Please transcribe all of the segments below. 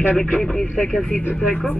Cabin crew, please take your seats to take off.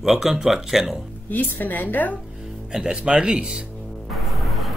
Welcome to our channel. He's Fernando. And that's Marlies.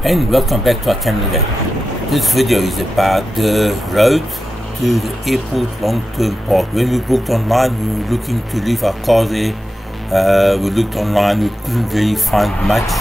And welcome back to our channel again. This video is about the road to the airport long-term park. When we booked online, we were looking to leave our car there. Uh, we looked online, we couldn't really find much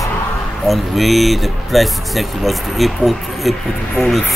on where the place exactly was. The airport, the airport with all its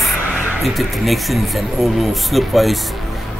interconnections and all those slipways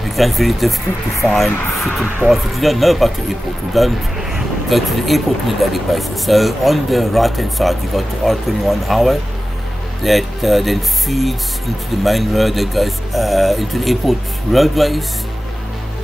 it becomes very difficult to find certain parts if you don't know about the airport. You don't go to the airport on a daily basis. So on the right hand side you've got the R21 highway that uh, then feeds into the main road that goes uh, into the airport roadways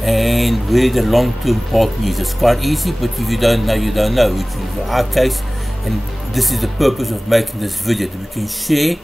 and where the long-term parking is. It's quite easy but if you don't know you don't know which is our case and this is the purpose of making this video that we can share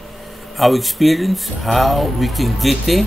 our experience how we can get there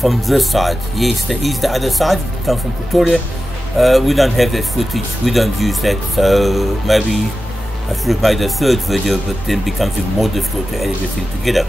from this side. Yes there is the other side come from Pretoria. Uh, we don't have that footage. We don't use that so maybe I should have made a third video but then becomes even more difficult to add everything together.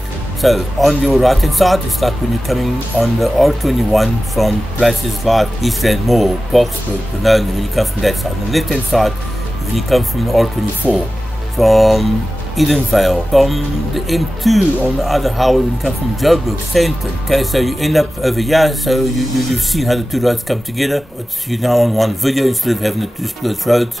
So on your right hand side it's like when you're coming on the R21 from places like East Rand Mall, Boksburg, Benoni when you come from that side. On the left hand side when you come from the R24 from Edenvale, from the M2 on the other highway when you come from Joburg, Sandton. Okay, so you end up over here, so you, you, you've seen how the two roads come together. It's you now on one video instead of having the two split roads.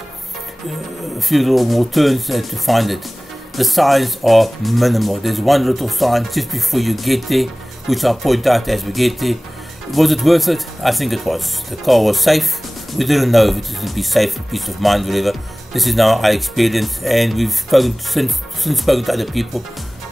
Uh, a few little more turns uh, to find it. The signs are minimal. There's one little sign just before you get there, which I'll point out as we get there. Was it worth it? I think it was. The car was safe. We didn't know if it would be safe peace of mind, whatever this is now our experience and we've spoken since since spoken to other people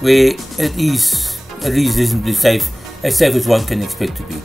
where it is at least reasonably safe as safe as one can expect to be.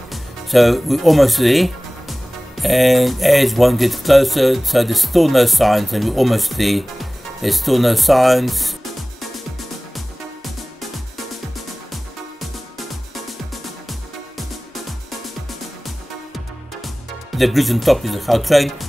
So we're almost there and as one gets closer so there's still no signs and we're almost there. There's still no signs. The bridge on top is the Gautrain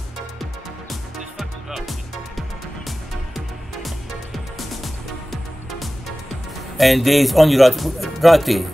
and there's only right, right there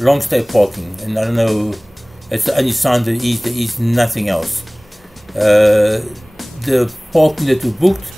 long stay parking. And I don't know it's the only sign there is there is nothing else. Uh, the parking that we booked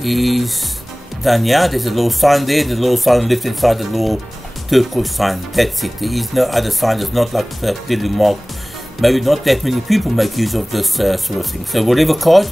is done here. There's a little sign there. The little sign left hand side the little turquoise sign. That's it. There is no other sign. It's not like uh, clearly marked. Maybe not that many people make use of this uh, sort of thing. So whatever card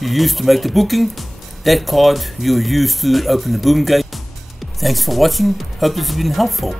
you use to make the booking that card you use to open the boom gate Thanks for watching, hope this has been helpful.